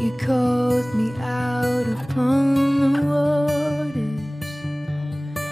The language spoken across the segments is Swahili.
You called me out upon the waters,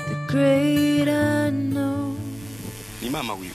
the great unknown. Ni mama huyu.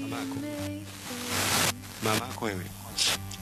Mamako. Mamako wewe.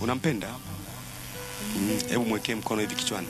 Unampenda? Mm, Hebu mwekee mkono hivi kichwani.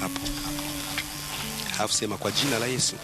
Hapo. Alafu sema kwa jina la Yesu.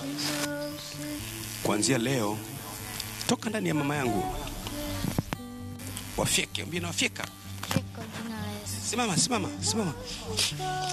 Kuanzia leo toka ndani ya mama yangu. Wafyeke, mbina wafyeka? Simama, simama, simama.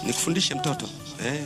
Nikufundishe mtoto. Eh.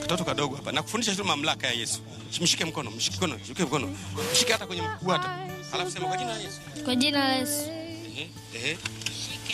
Katoto kadogo hapa. Nakufundisha tu mamlaka ya Yesu. Mshike mkono, mshike mkono, mshike mkono. Mshike hata kwenye mguu hata. Alafu sema kwa jina la Yesu. Kwa jina la Yesu. Eh, eh,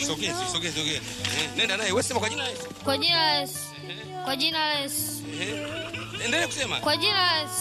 Sogea, sogea, sogea. Ehe, nenda naye. Wewe sema kwa jina la Yesu. Kwa jina la Yesu. Kwa jina la Yesu. eh Endelea kusema. Kwa jina la Yesu.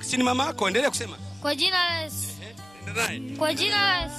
Si ni yako ni mamako, endelea kusema. Kwa jina la Yesu. Naye. Kwa jina la Yesu.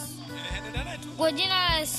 Tu. Kwa jina la Yesu.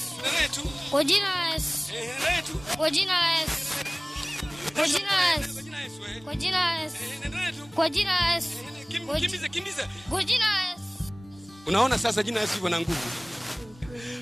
Tu. Kwa jina la Yesu. Kwa jina la Yesu. Kwa jina la Yesu. Kwa jina la Yesu. eh. Kwa jina la Yesu. Tu. Kwa jina la Yesu. Kimbiza, kimbiza. Kwa jina la Yesu. Unaona sasa jina Yesu hivyo na nguvu.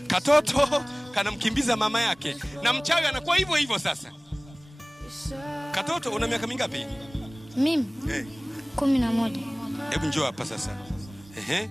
Katoto kanamkimbiza mama yake na mchawi anakuwa hivyo hivyo sasa. Katoto una miaka mingapi? Mimi Hey. kumi na moja. hebu njoo hapa sasa. Ehe.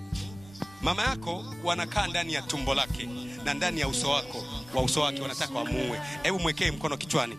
Mama yako wanakaa ndani ya tumbo lake na ndani ya uso wako wa uso wake wanataka wamuue. Hebu mwekee mkono kichwani.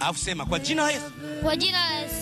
Alafu sema kwa jina la Yesu Kwa jina la Yesu.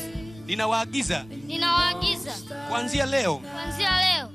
ninawaagiza Ninawaagiza kuanzia leo kuanzia leo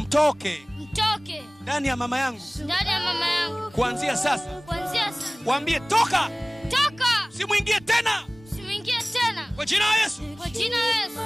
mtoke mtoke ndani ya mama yangu. ndani ya mama yangu. Kuanzia sasa Kuanzia sasa. waambie toka, Toka. simwingie tena Simwingie tena. kwa jina la Yesu. Kwa jina la Yesu.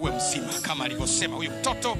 uwe mzima kama alivyosema huyu mtoto,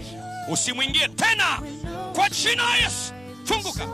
usimwingie tena kwa jina la Yesu. Funguka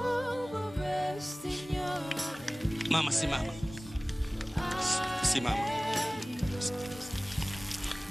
mama, simama, simama,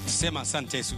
sema asante Yesu.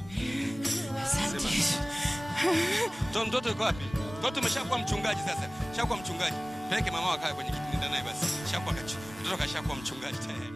Mtoto yuko wapi? Mtoto umeshakuwa mchungaji sasa, shakuwa mchungaji. Peleke mama wakae kwenye kiti, nenda naye basi. Shakuwa. Mtoto kashakuwa mchungaji tayari.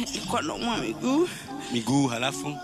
Nilikuwa naumwa miguu Miguu halafu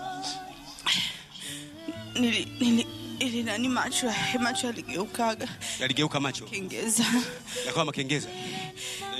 nili, nili, ili nani macho macho yaligeukaga yaligeuka macho kengeza yakawa makengeza.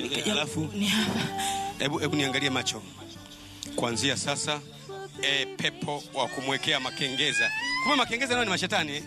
Nikaja Halafu ni hapa hebu hebu niangalie macho kuanzia sasa. E, pepo wa kumwekea makengeza. Kumbe makengeza nayo ni mashetani eh?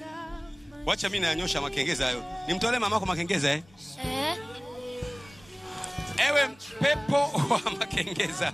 Wacha mimi nayanyosha makengeza hayo. Nimtolee mamako makengeza eh? Ewe pepo wa makengeza,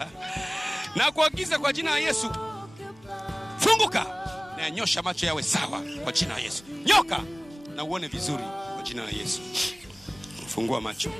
na kuagiza kwa jina la Yesu, funguka na yanyosha macho yawe sawa kwa jina la Yesu. Nyoka na uone vizuri kwa jina la Yesu. Fungua macho,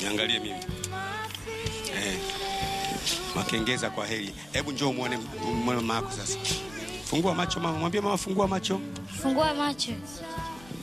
niangalie mimi eh, makengeza kwa heli Hebu njoo muone muone mama yako sasa. Fungua macho mama, mwambie mama, fungua macho. Fungua macho.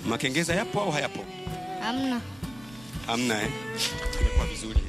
Makengeza yapo au hayapo? Hamna. Hamna eh? Imekuwa vizuri.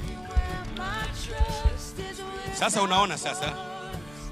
Sasa unaona sasa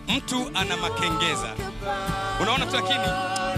mtu ana makengeza, unaona tu, lakini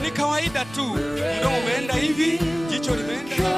ni kawaida tu. Mdomo umeenda hivi, jicho limeenda hivi.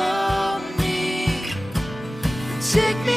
Take me